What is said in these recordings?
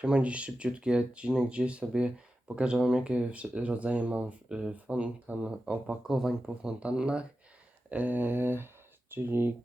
Siema, dziś szybciutki odcinek, gdzie sobie pokażę Wam jakie rodzaje mam y, fontan, opakowań po fontannach. E, czyli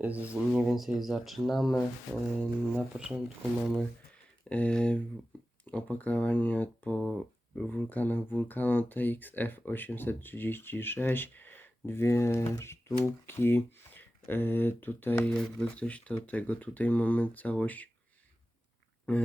z, mniej więcej zaczynamy. E, na początku mamy e, opakowanie po wulkanach Vulcano TXF 836. Dwie sztuki. E, tutaj jakby ktoś to tego, tutaj mamy całość e,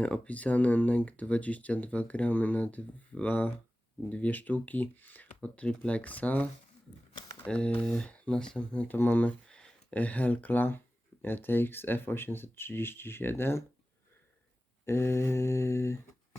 opisane NEC 22 gramy na dwa, dwie sztuki od triplexa. E, następne to mamy e, Helkla e, TXF 837. E,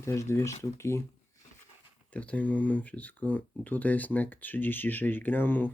też dwie sztuki. To tutaj mamy wszystko. Tutaj jest NEC 36 gramów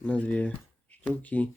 na dwie sztuki.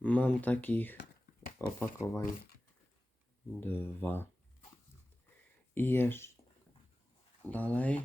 Mam takich opakowań dwa. I jeszcze dalej.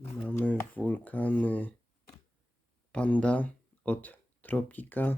Mamy wulkany Panda od Tropika.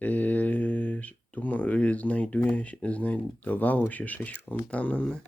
Yy, tu yy, znajduje znajdowało się 6 fontan.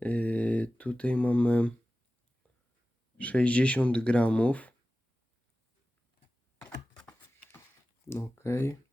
Yy, tutaj mamy 60 gramów. Okej.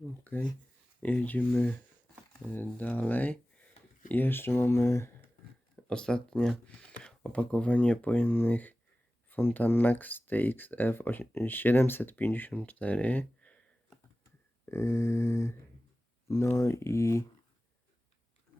Okej. Jedziemy y, dalej. Jeszcze mamy ostatnie opakowanie pojemnych Fontanax TXF osie- 754. Yy, No i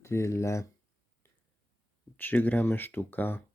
tyle. 3 gramy sztuka.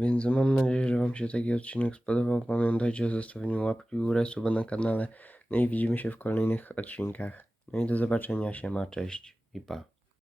Więc mam nadzieję, że Wam się taki odcinek spodobał. Pamiętajcie o zostawieniu łapki w górę, suba na kanale. No i widzimy się w kolejnych odcinkach. No i do zobaczenia, siema, cześć i pa.